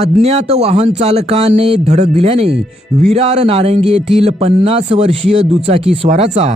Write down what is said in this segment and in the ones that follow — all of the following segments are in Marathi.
अज्ञात वाहन चालकाने धडक दिल्याने विरार नारंगी येथील पन्नास वर्षीय दुचाकी स्वाराचा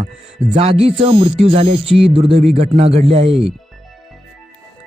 जागीच मृत्यू झाल्याची दुर्दैवी घटना घडली आहे.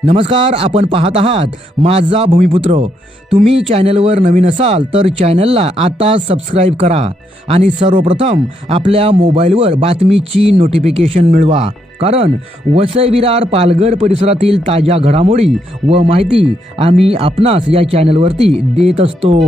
नमस्कार आपण पाहत आहात माझा भूमिपुत्र. तुम्ही चॅनलवर नवीन असाल तर चॅनलला आता सबस्क्राईब करा आणि सर्वप्रथम आपल्या मोबाईलवर बातमीची नोटिफिकेशन मिळवा. कारण वसई विरार पालघर परिसरातील ताज्या घडामोडी व माहिती आम्ही आपणास या चॅनलवरती देत असतो.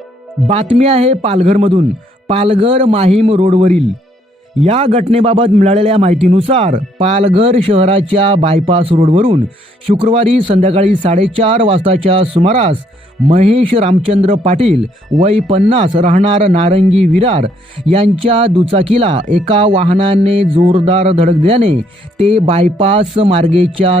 बातमी आहे पालघरमधून. पालघर माहीम रोडवरील. या घटनेबाबत मिळालेल्या माहितीनुसार पालघर शहराच्या बायपास रोडवरून शुक्रवारी संध्याकाळी साडेचार वाजताच्या सुमारास महेश रामचंद्र पाटील वय पन्नास राहणार नारंगी विरार यांच्या दुचाकीला एका वाहनाने जोरदार धडक दिल्याने ते बायपास मार्गेच्या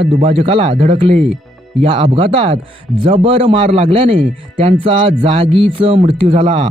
दुभाजकाला धडकले. या अपघातात जबर मार लागल्याने त्यांचा जागीच मृत्यू झाला.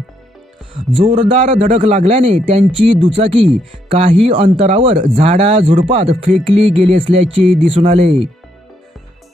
जोरदार धडक लागल्याने त्यांची दुचाकी काही अंतरावर झाडाझुडपात फेकली गेली असल्याचे दिसून आले.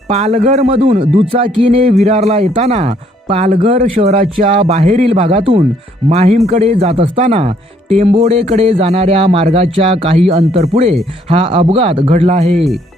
पालघरमधून दुचाकीने विरारला येताना पालघर शहराच्या बाहेरील भागातून माहीमकडे जात असताना टेंबोडेकडे जाणाऱ्या मार्गाच्या काही अंतर पुढे हा अपघात घडला आहे.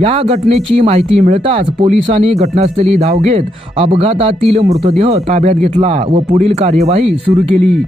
या घटनेची माहिती मिळताच पोलिसांनी घटनास्थळी धाव घेत अपघातातील मृतदेह ताब्यात घेतला व पुढील कार्यवाही सुरू केली.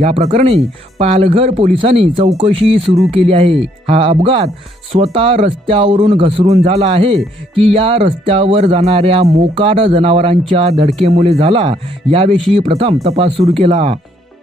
या प्रकरणी पालघर पोलिसांनी चौकशी सुरू केली आहे. हा अपघात स्वतः रस्त्यावरून घसरून झाला आहे की या रस्त्यावर जाणाऱ्या मोकाट जनावरांच्या धडकेमुळे झाला याविषयी प्रथम तपास सुरू केला.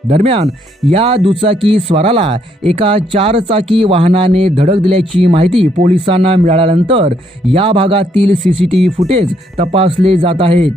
दरम्यान या दुचाकी स्वाराला एका चारचाकी वाहनाने धडक दिल्याची माहिती पोलिसांना मिळाल्यानंतर या भागातील C C T V footage तपासले जात आहेत.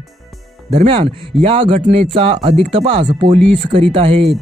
दरम्यान या घटनेचा अधिक तपास पोलीस करीत आहेत.